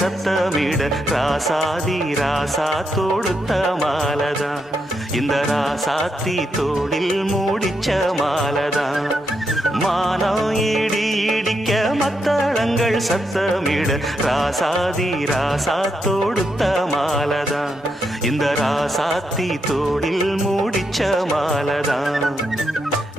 சத்தமிட ராசாதி ராசா தொடுத்த மாலதான். இந்த ராசாத்தி தோளில் மூடிச்ச மாலதான். மானம் இடி இடிக்க மத்தளங்கள் சத்தமிட ராசாதி ராசா தொடுத்த மாலதான். இந்த ராசாத்தி தோளில் மூடிச்ச மாலதான்.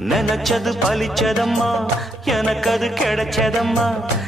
நினைச்சது பலிச்சதம்மா எனக்கு அது கிடைச்சதம்மா.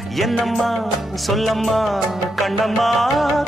என்னம்மா சொல்லம்மா கண்ணம்மா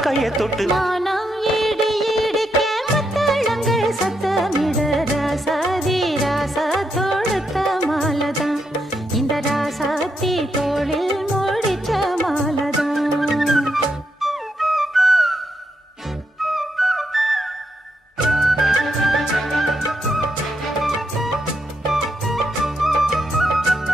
கையை தொட்டு.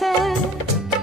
பேச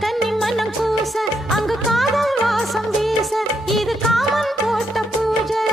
கன்னி மனம் கூச அங்கு காதல் வாசம் வீச இது காமன் போட்ட பூஜை.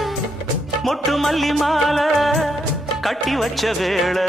மொட்டு மல்லி மாலை கட்டி வச்ச வேளை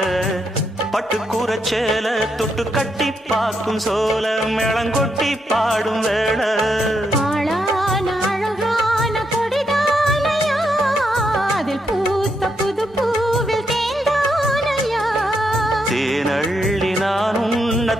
பட்டு கூரச்சேல தொட்டு கட்டி பாக்கும் சோல மேளங்கொட்டி பாடும் வேளை.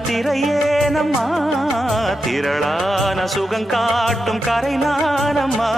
திரையேனம்மா திரளான சுகம் காட்டும் கரை நானம்மா.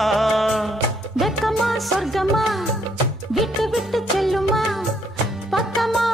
வெக்கமா சொர்க்கமா விட்டு விட்டு செல்லுமா. பக்கமா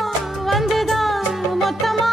வந்துதான் மொத்தமா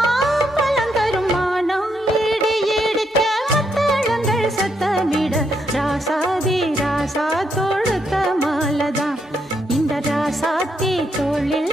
ராசாதி ராசா தொடுத்த மாலதான். இந்த ராசாத்தி தொழில்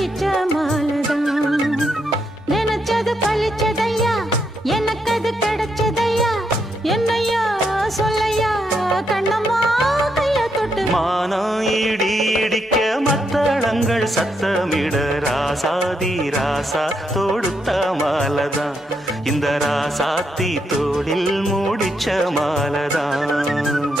மானம் இடி இடிக்க மத்தளங்கள் சத்தமிட ராசாதி ராசா தொடுத்த மாலதான். இந்த ராசாத்தி தோளில் மூடிச்ச மாலதான்.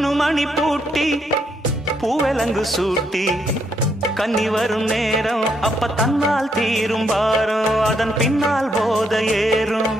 பொன்னு மணி பூட்டி பூவலங்கு சூட்டி. கன்னி வரும் நேரம் அப்ப தன்னால் தீரும் பாரம். அதன் பின்னால் போத ஏறும்.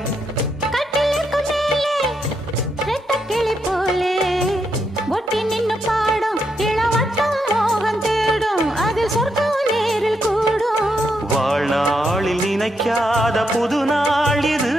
நினைக்காத புது நாள் இது.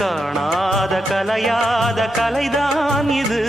காணாத கலையாத கலைதான் இது.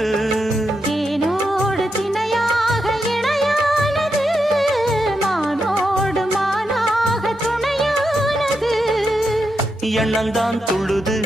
எண்ணந்தான் துள்ளுது.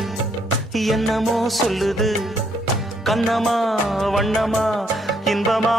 என்னமோ சொல்லுது. கண்ணமா வண்ணமா இன்பமா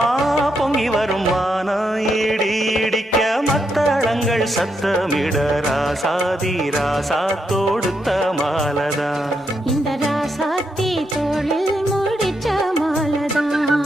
பொங்கி வரும் மானம். இடி இடிக்க மத்தளங்கள் சத்தமிட ராசாதி ராசா தொடுத்த மாலதான் இந்த ராசாத்தி தோளில் முடிச்ச மாலதான்.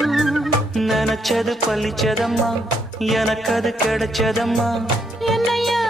நினைச்சது பழிச்சதம்மா. எனக்கு அது கிடைச்சதம்மா. என்னையா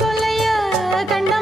சொல்லையா கண்ணம்மா.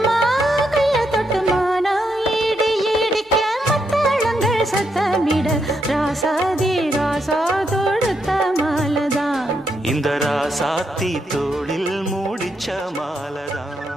ராசாதி ராசா தொடுத்த மாலதான். இந்த ராசாத்தி தோளில் மூடிச்ச மாலதான்.